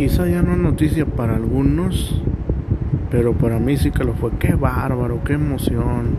Quizá ya no noticia para algunos, pero para mí sí que lo fue. Qué bárbaro, qué emoción,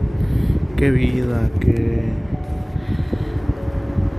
qué vida, qué,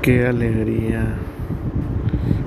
qué alegría,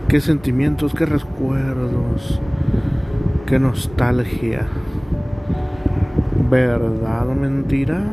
qué sentimientos, qué recuerdos, qué nostalgia. ¿Verdad o mentira?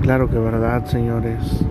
Claro que verdad, señores.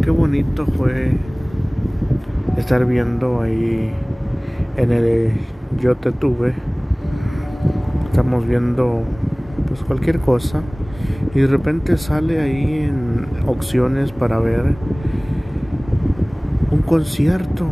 Qué bonito fue estar viendo ahí en el Yo te tuve. Estamos viendo pues cualquier cosa y de repente sale ahí en opciones para ver un concierto.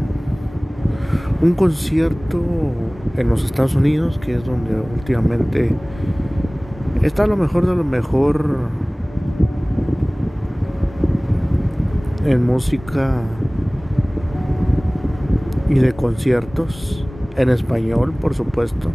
Un concierto en los Estados Unidos, que es donde últimamente está lo mejor de lo mejor en música y de conciertos en español, por supuesto,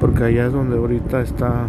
porque allá es donde ahorita está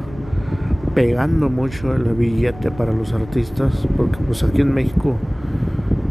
pegando mucho el billete para los artistas, porque pues aquí en México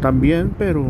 también, pero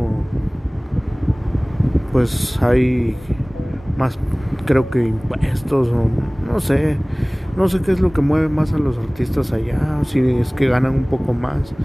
pues hay más creo que impuestos o no sé no sé qué es lo que mueve más a los artistas allá si es que ganan un poco más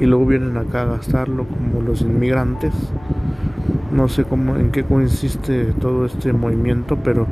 y luego vienen acá a gastarlo como los inmigrantes no sé cómo en qué consiste todo este movimiento pero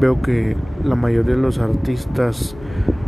veo que la mayoría de los artistas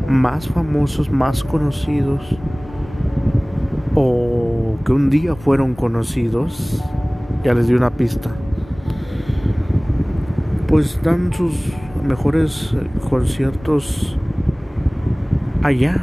más famosos más conocidos o que un día fueron conocidos ya les di una pista pues dan sus mejores conciertos allá.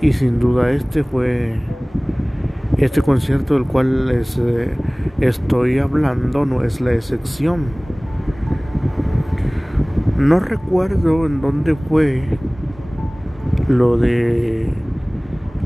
Y sin duda este fue este concierto del cual les eh, estoy hablando no es la excepción. No recuerdo en dónde fue lo de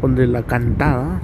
donde la cantada,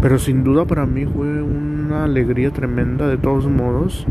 pero sin duda para mí fue una alegría tremenda de todos modos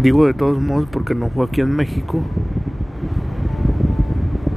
Digo de todos modos porque no fue aquí en México,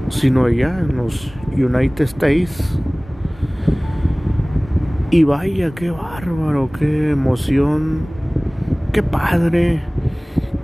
sino allá en los United States. Y vaya, qué bárbaro, qué emoción, qué padre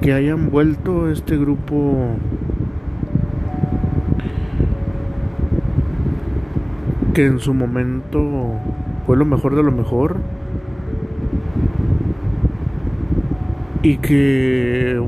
que hayan vuelto este grupo. Que en su momento fue lo mejor de lo mejor. Y que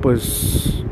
pues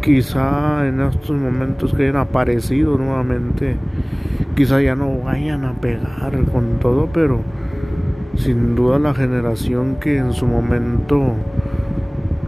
quizá en estos momentos que hayan aparecido nuevamente quizá ya no vayan a pegar con todo pero sin duda la generación que en su momento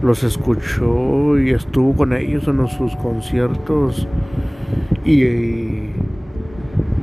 los escuchó y estuvo con ellos en sus conciertos y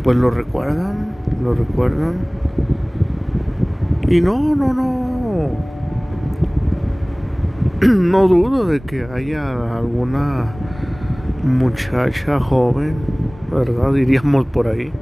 pues lo recuerdan lo recuerdan. Y no no no. No dudo de que haya alguna muchacha joven, ¿verdad? Diríamos por ahí.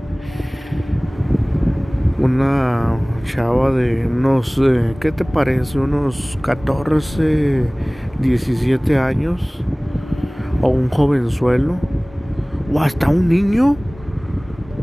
Una chava de unos, ¿qué te parece? Unos 14, 17 años. O un jovenzuelo. O hasta un niño.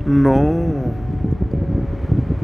No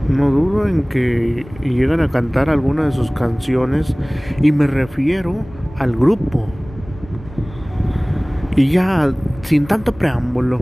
no dudo en que lleguen a cantar alguna de sus canciones y me refiero al grupo. Y ya, sin tanto preámbulo,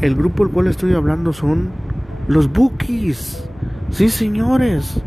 el grupo del cual estoy hablando son los Bookies. Sí, señores.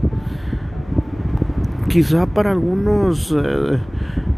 Quizá para algunos eh,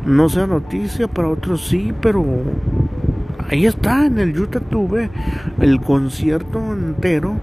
no sea noticia, para otros sí, pero ahí está en el YouTube el concierto entero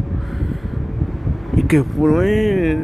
y que fue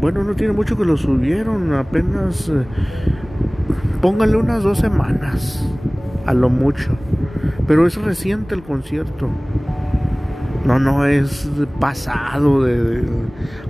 bueno no tiene mucho que lo subieron apenas eh, póngale unas dos semanas a lo mucho pero es reciente el concierto no no es pasado de,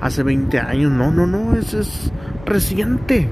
hace 20 años. No no no es, es reciente.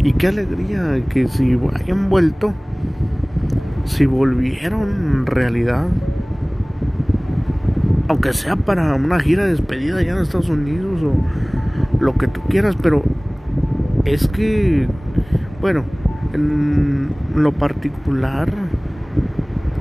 Y qué alegría que si hayan vuelto si volvieron realidad. Aunque sea para una gira de despedida allá en Estados Unidos o lo que tú quieras, pero es que, bueno, en lo particular,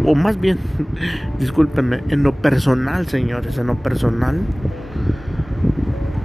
o más bien, discúlpenme, en lo personal, señores, en lo personal,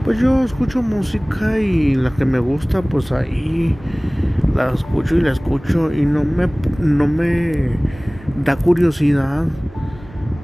Pues yo escucho música y la que me gusta, pues ahí la escucho y la escucho y no me, no me da curiosidad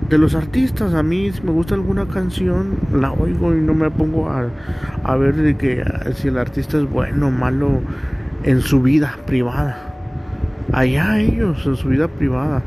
de los artistas. A mí si me gusta alguna canción, la oigo y no me pongo a, a ver de que si el artista es bueno o malo en su vida privada. Allá ellos, en su vida privada.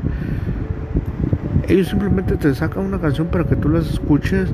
Ellos simplemente te sacan una canción para que tú las escuches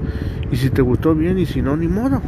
y si te gustó bien y si no, ni modo.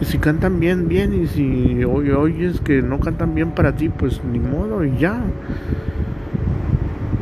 Y si cantan bien, bien y si oyes que no cantan bien para ti, pues ni modo y ya.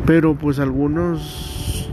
Pero pues algunos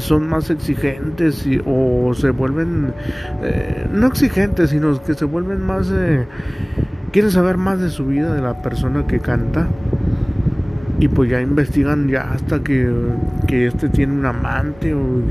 son más exigentes o se vuelven eh, no exigentes sino que se vuelven más eh, quieren saber más de su vida de la persona que canta y pues ya investigan ya hasta que, que este tiene un amante o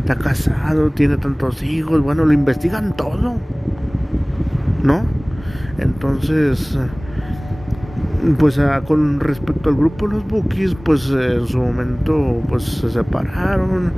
está casado, tiene tantos hijos, bueno, lo investigan todo, ¿no? Entonces, pues ah, con respecto al grupo Los Bookies, pues en su momento pues se separaron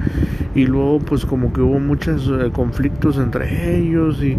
y luego pues como que hubo muchos eh, conflictos entre ellos y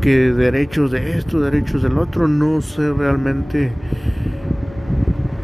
que derechos de esto, derechos del otro, no sé realmente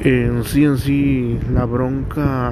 en sí en sí la bronca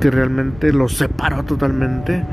que realmente los separó totalmente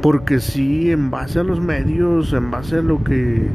porque sí en base a los medios en base a lo que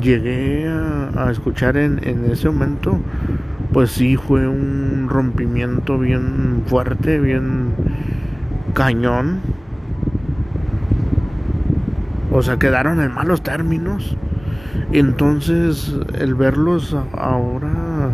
llegué a, escuchar en, en ese momento pues sí fue un rompimiento bien fuerte bien cañón. O sea quedaron en malos términos entonces, el verlos ahora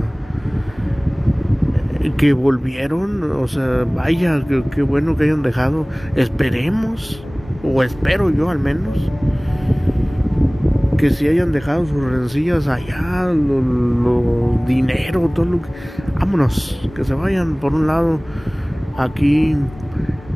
que volvieron, o sea, vaya, qué bueno que hayan dejado. Esperemos, o espero yo al menos, que si hayan dejado sus rencillas allá, los dinero, todo lo que. Vámonos, que se vayan por un lado. Aquí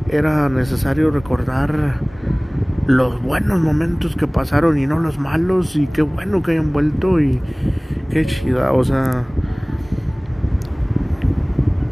era necesario recordar los buenos momentos que pasaron y no los malos y qué bueno que hayan vuelto y qué chida, o sea,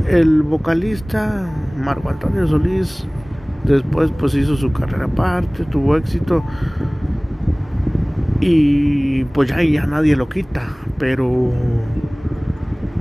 el vocalista Marco Antonio Solís después pues hizo su carrera aparte, tuvo éxito y pues ya, ya nadie lo quita, pero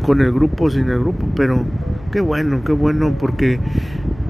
con el grupo, sin el grupo, pero qué bueno, qué bueno porque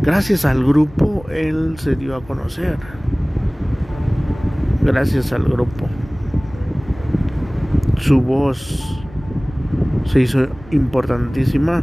gracias al grupo él se dio a conocer gracias al grupo. Su voz se hizo importantísima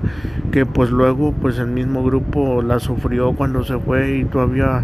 que pues luego pues el mismo grupo la sufrió cuando se fue y todavía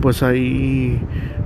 pues ahí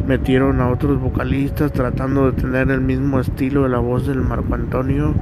metieron a otros vocalistas tratando de tener el mismo estilo de la voz del Marco Antonio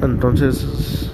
entonces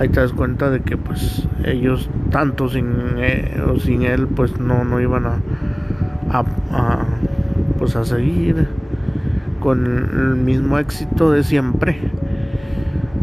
ahí te das cuenta de que pues ellos tanto sin, eh, sin él pues no, no iban a, a, pues a seguir con el mismo éxito de siempre.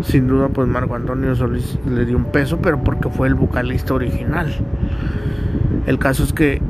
Sin duda, pues Marco Antonio Solís le dio un peso, pero porque fue el vocalista original. El caso es que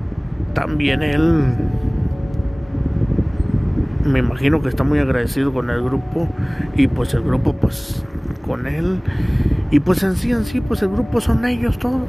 también él, me imagino que está muy agradecido con el grupo y pues el grupo pues con él. Y pues en sí, en sí, pues el grupo son ellos todos.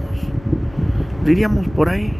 Diríamos por ahí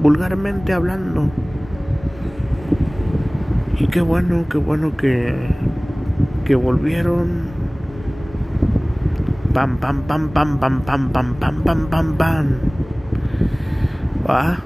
vulgarmente hablando. Y qué bueno, qué bueno que, que volvieron. Pam, pam, pam, pam, pam, pam, pam, pam, pam, pam, pam. Ah,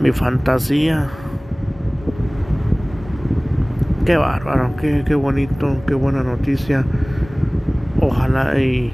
mi fantasía. Qué bárbaro, qué, qué bonito, qué buena noticia. Ojalá y,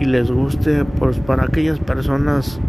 y les guste, pues para aquellas personas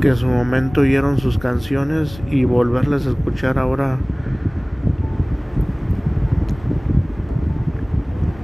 que en su momento oyeron sus canciones y volverlas a escuchar ahora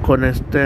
con este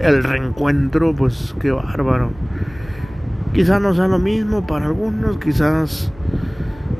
el reencuentro pues qué bárbaro. Quizás no sea lo mismo para algunos quizás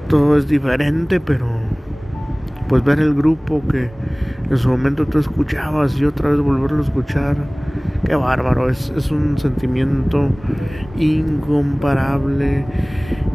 todo es diferente pero pues ver el grupo que en su momento tú escuchabas y otra vez volverlo a escuchar Qué bárbaro, es, un sentimiento incomparable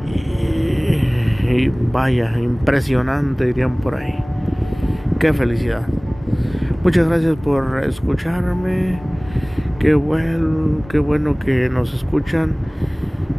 y, vaya, impresionante dirían por ahí. Qué felicidad. Muchas gracias por escucharme. Qué bueno, qué bueno que nos escuchan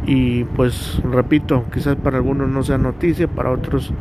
y pues repito, quizás para algunos no sea noticia, para otros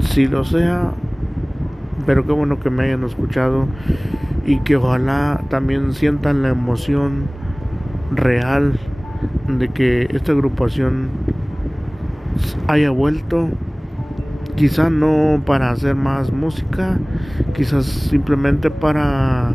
sí lo sea, pero qué bueno que me hayan escuchado y que ojalá también sientan la emoción real de que esta agrupación haya vuelto quizá no para hacer más música quizás simplemente para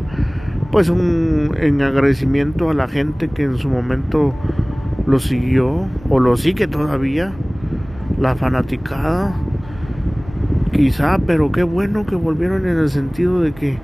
pues un en agradecimiento a la gente que en su momento lo siguió o lo sigue todavía la fanaticada quizá pero qué bueno que volvieron en el sentido de que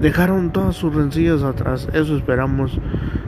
dejaron todas sus rencillas atrás. Eso esperamos.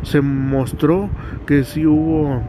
Se mostró que sí hubo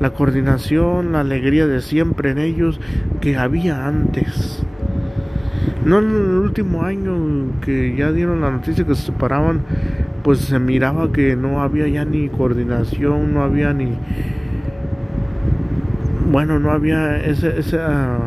la coordinación la alegría de siempre en ellos que había antes. No en el último año que ya dieron la noticia que se separaban, pues se miraba que no había ya ni coordinación, no había ni... Bueno, no había ah,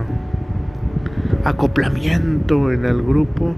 acoplamiento en el grupo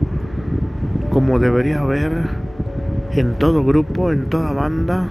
como debería haber en todo grupo, en toda banda.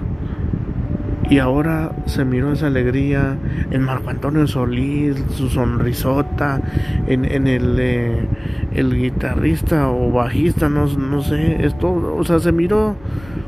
Y ahora se miró esa alegría en Marco Antonio Solís, su sonrisota, en, en el, eh, el guitarrista o bajista, no, no sé, esto, o sea, se miró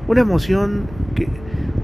una emoción que,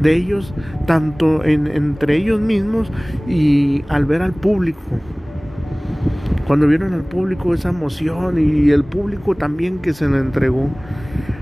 de ellos, tanto en, entre ellos mismos y al ver al público. Cuando vieron al público esa emoción y el público también que se le entregó.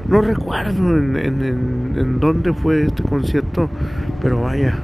No recuerdo en, dónde fue este concierto, pero vaya,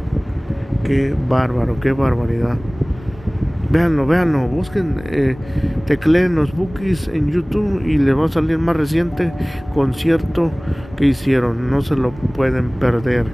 qué bárbaro, qué barbaridad. Véanlo, véanlo, busquen, eh, tecleen los bookies en YouTube y les va a salir más reciente concierto que hicieron. No se lo pueden perder.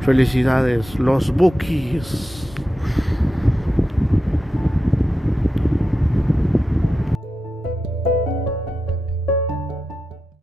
Felicidades, los bookies.